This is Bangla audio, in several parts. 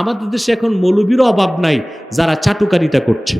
আমাদের দেশে এখন মৌলবীরও অভাব নাই, যারা চাটুকারিতা করছে,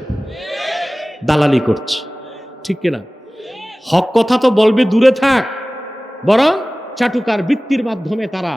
দালালি করছে। ঠিক কিনা? হক কথা তো বলবে, দূরে থাক। বরং চাটুকার বৃত্তির মাধ্যমে তারা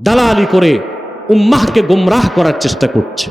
দালালি করে উম্মাহকে গোমরাহ করার চেষ্টা করছে।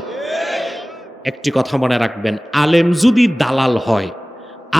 একটি কথা মনে রাখবেন, আলেম যদি দালাল হয়,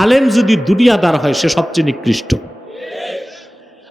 আলেম যদি দুনিয়াদার হয়, সে সবচেয়ে নিকৃষ্ট।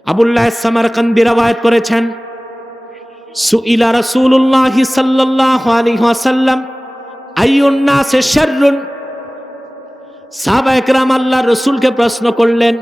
আবুল্লাহ সামারকান্দি রাওয়ায়াত করেছেন সুইলা রাসূলুল্লাহ সাল্লাল্লাহু আলাইহি ওয়াসাল্লাম, আইয়ুন নাসে শাররুন? সাহাবা একরাম আল্লাহ রসুলকে প্রশ্ন করলেন,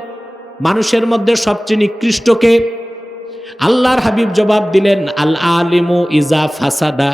মানুষের মধ্যে সবচেয়ে নিকৃষ্টকে আল্লাহর হাবিব জবাব দিলেন, আল আলিমু ইজা ফাসাদা।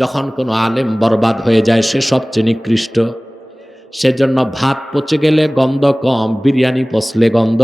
যখন কোনো আলেম বরবাদ হয়ে যায়, সে সবচেয়ে নিকৃষ্ট। সেজন্য ভাত পচে গেলে গন্ধ কম, বিরিয়ানি পচলে গন্ধ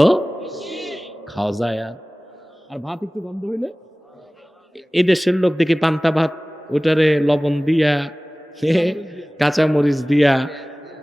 খাওয়া যায় আর ভাত একটু গন্ধ হইলে? এই দেশের লোক দেখি পান্তা ভাত, ওটারে লবণ দিয়া কাঁচা মরিচ দিয়া,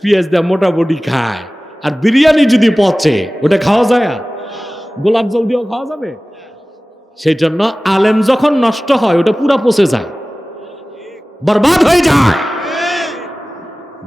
পেঁয়াজ দিয়া মোটামুটি খায়। আর বিরিয়ানি যদি পচে, ওটা খাওয়া যায় গোলাপ জল দিয়েও খাওয়া যাবে? সেই জন্য আলেম যখন নষ্ট হয়, ওটা পুরা পচে যায়। বরবাদ হয়ে যায়।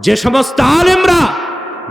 যে সমস্ত আলেমরা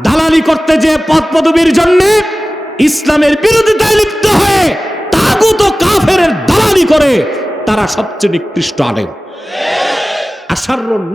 দালালি করতে যে পদ পদবীর জন্য ইসলামের বিরোধিতায় লিপ্ত হয়ে তাগুত কাফের দালালি করে তারা সবচেয়ে নিকৃষ্ট আলেম।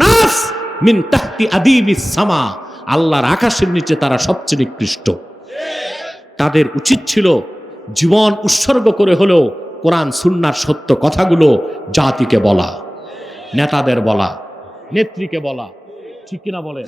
নাস মিন তাহতি আদিবিস সামা। আল্লাহর আকাশের নিচে তারা সবচেয়ে নিকৃষ্ট। তাদের উচিত ছিল জীবন উৎসর্গ করে হলেও কোরআন, সুন্নার সত্য কথাগুলো জাতিকে বলা, নেতাদের বলা, নেত্রীকে বলা। ঠিক কিনা বলেন?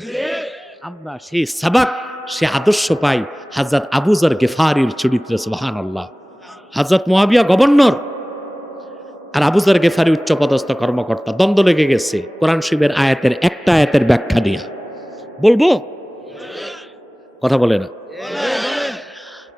আমরা সেই সাবাক সে আদর্শ পাই হাজরত আবুজার গেফারির চরিত্রে সুবাহান আল্লাহ হাজরত মোয়াবিয়া গভর্নর আর আবুজার গেফারি উচ্চপদস্থ কর্মকর্তা দ্বন্দ্ব লেগে গেছে কোরআন শিবের আয়াতের একটা আয়াতের ব্যাখ্যা দিয়া বলবো কথা বলে না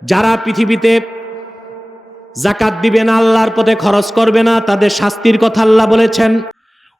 যারা পৃথিবীতে জাকাত দিবে না আল্লাহর পথে খরচ করবে না তাদের শাস্তির কথা আল্লাহ বলেছেন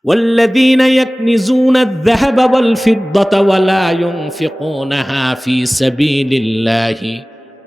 والذين يكنزون الذهب والفضة ولا ينفقونها في سبيل الله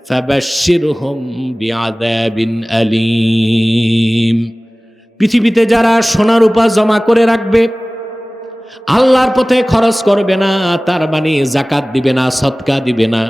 فبشرهم بعذاب أليم পৃথিবীতে যারা সোনা রূপা জমা করে রাখবে, আল্লাহর পথে খরচ করবে না, তার মানে জাকাত দিবে না, সৎকা দিবে না।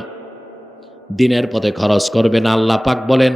দিনের পথে খরচ করবে না, আল্লাহ পাক বলেন,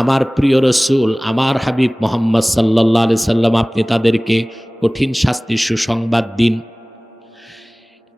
আমার প্রিয় রসুল, আমার হাবিব মোহাম্মদ সাল্লাহ আলি সাল্লাম, আপনি তাদেরকে কঠিন শাস্তির সুসংবাদ দিন।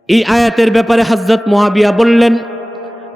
এই আয়াতের ব্যাপারে হজরত মহাবিয়া বললেন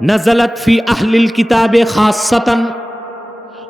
নাজালাত ফি আহলিল কিতাবে খাসাতান।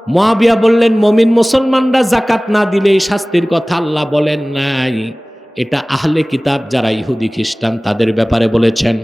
মোয়াবিয়া বললেন, মমিন মুসলমানরা জাকাত না দিলে এই শাস্তির কথা আল্লাহ বলেন নাই। এটা আহলে কিতাব যারা ইহুদি খ্রিস্টান, তাদের ব্যাপারে বলেছেন।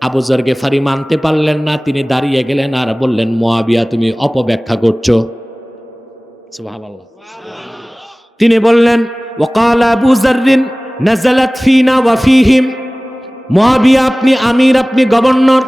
আবুজর গেফারি মানতে পারলেন না, তিনি দাঁড়িয়ে গেলেন আর বললেন, মোয়াবিয়া, তুমি অপব্যাখ্যা করছ। তিনি বললেন ওকাল আবু জাররিন নাজালাত ফিনা ওয়া ফিহিম। মোয়াবিয়া, আপনি আমির, আপনি গভর্নর।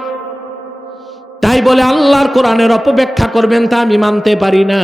তাই বলে আল্লাহর কোরআনের অপব্যাখ্যা করবেন তা আমি মানতে পারি না।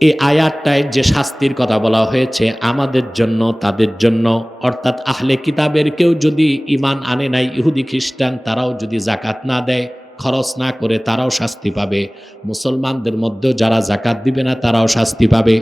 এই আয়াতটায় যে শাস্তির কথা বলা হয়েছে, আমাদের জন্য, তাদের জন্য, অর্থাৎ আহলে কিতাবের কেউ যদি ইমান আনে নাই, ইহুদি খ্রিস্টান, তারাও যদি জাকাত না দেয়, খরচ না করে, তারাও শাস্তি পাবে। মুসলমানদের মধ্যেও যারা জাকাত দিবে না, তারাও শাস্তি পাবে।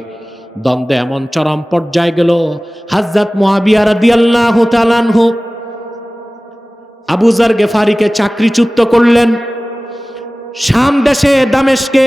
দ্বন্দ্বে এমন চরম পর্যায়ে গেল। হাজরত মোয়াবিয়া রাদিয়াল্লাহু তাআলাহু আবুজার গেফারিকে চাকরিচ্যুত করলেন। শাম দেশে দামেশকে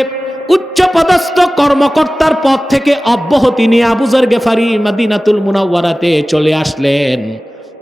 উচ্চ পদস্থ কর্মকর্তার পদ থেকে অব্যাহতি নিয়ে আবুজার গেফারি মাদিনাতুল মুনাওয়ারাতে চলে আসলেন।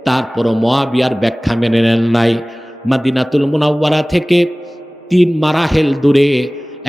তারপরও মোয়াবিয়ার ব্যাখ্যা মেনে নেন নাই। মাদিনাতুল মুনাওয়ারা থেকে তিন মারাহেল দূরে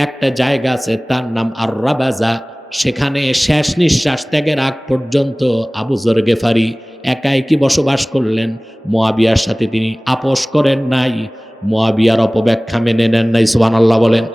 একটা জায়গা আছে, তার নাম আর রাবাজা সেখানে শেষ নিঃশ্বাস ত্যাগের আগ পর্যন্ত আবুজর গেফারি একাই কি বসবাস করলেন? মোয়াবিয়ার সাথে তিনি আপোষ করেন নাই। মোয়াবিয়ার অপব্যাখ্যা মেনে নেন নাই সুবান আল্লাহ বলেন।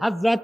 হাজরাত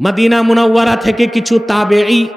মাদিনা মুনাওয়ারা থেকে কিছু তাবেই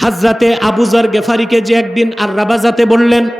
হাজরাতে আবুজার গেফারিকে যে একদিন আর রাবাজাতে বললেন,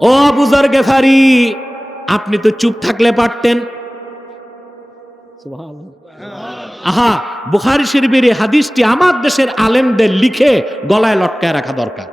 ও আবুজার গেফারি, আপনি তো চুপ থাকলে পারতেন। আহা, বুখারি শরীফের এই হাদিসটি আমার দেশের আলেমদের লিখে গলায় লটকায় রাখা দরকার।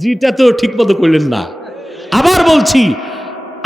জিটা তো ঠিক মতো করলেন না। আবার বলছি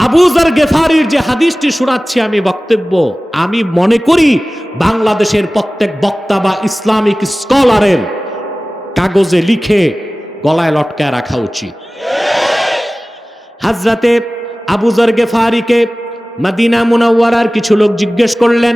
আবুজার গেফারির যে হাদিসটি শোনাচ্ছি আমি বক্তব্য, আমি মনে করি বাংলাদেশের প্রত্যেক বক্তা বা ইসলামিক স্কলারের কাগজে লিখে গলায় লটকায় রাখা উচিত। হাজরাতে আবুজার গেফারিকে মাদিনা মুনাওয়ারার কিছু লোক জিজ্ঞেস করলেন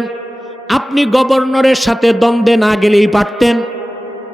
আপনি গভর্নরের সাথে দ্বন্দ্বে না গেলেই পারতেন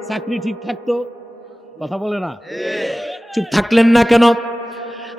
চাকরি ঠিক থাকতো কথা বলে না চুপ থাকলেন না কেন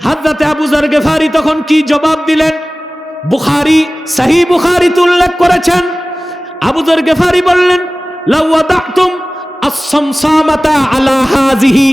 হাজরাতে আবুজার গেফারি তখন কি জবাব দিলেন বুখারি সাহি বুখারিতে উল্লেখ করেছেন আবুজার গেফারি বললেন লাউয়াদাতুম আসসামসামাতা আলা হাজিহি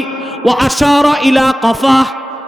ওয়া আশারা ইলা কাফাহ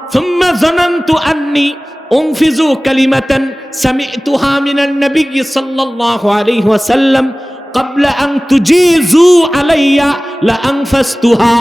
ثم ظننت أني أنفذ كلمة سمعتها من النبي صلى الله عليه وسلم قبل أن تجيزوا علي لأنفذتها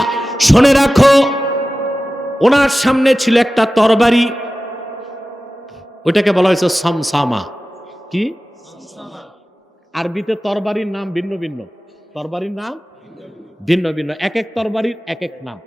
শুনে রাখো ওনার সামনে ছিল একটা তরবারি ওটাকে বলা হয়েছে সমসামা কি আরবিতে তরবারির নাম ভিন্ন ভিন্ন তরবারির নাম ভিন্ন ভিন্ন এক এক তরবারির এক এক নাম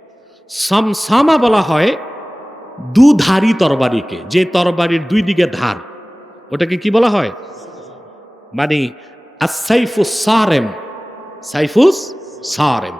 সমসামা বলা হয় দুধারী তরবারিকে, যে তরবারির দুই দিকে ধার, ওটাকে কি বলা হয়? মানে সারেম, সাইফুস সারেম।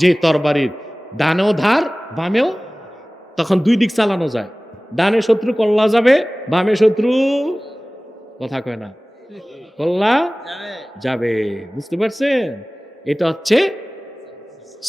যে তরবারির ডানেও ধার, বামেও, তখন দুই দিক চালানো যায়। ডানে শত্রু, কল্লা যাবে, বামে শত্রু, কথা কয় না। কল্লা যাবে, বুঝতে পারছেন? এটা হচ্ছে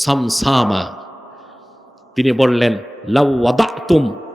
সামসামা। তিনি বললেন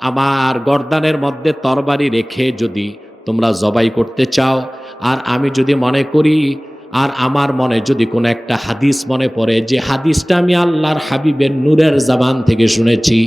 আমার গর্দানের মধ্যে তরবারি রেখে যদি তোমরা জবাই করতে চাও, আর আমি যদি মনে করি, আর আমার মনে যদি কোনো একটা হাদিস মনে পড়ে, যে হাদিসটা আমি আল্লাহর হাবিবের নূরের জাবান থেকে শুনেছি,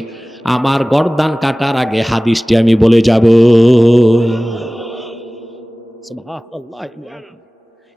আমার গর্দান কাটার আগে হাদিসটি আমি বলে যাব।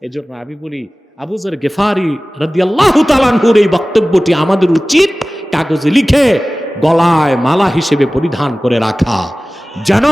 এজন্য আমি বলি আবুজর গেফারি রাদিয়াল্লাহু তাআলার এই বক্তব্যটি আমাদের উচিত কাগজে লিখে গলায় মালা হিসেবে পরিধান করে রাখা। যেন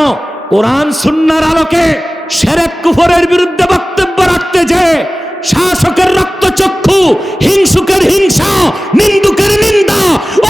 কোরআন সুন্নার আলোকে সেরেক কুফরের বিরুদ্ধে বক্তব্য রাখতে যে শাসকের রক্তচক্ষু, হিংসুকের হিংসা, নিন্দুকের নিন্দা,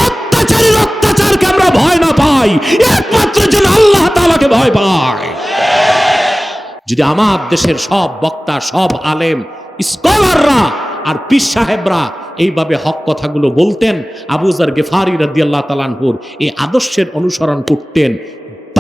অত্যাচারীর অত্যাচারকে আমরা ভয় না পাই। একমাত্র যেন আল্লাহ তাআলাকে ভয় পায়। যদি আমার দেশের সব বক্তা, সব আলেম, স্কলাররা আর পীর সাহেবরা এইভাবে হক কথাগুলো বলতেন। আবুজার গেফারি রাদিয়াল্লাহ তালানহুর এই আদর্শের অনুসরণ করতেন,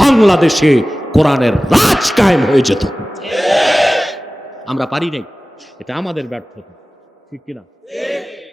বাংলাদেশে কোরআনের রাজ কায়েম হয়ে যেত। আমরা পারি নাই, এটা আমাদের ব্যর্থতা, ঠিক কিনা?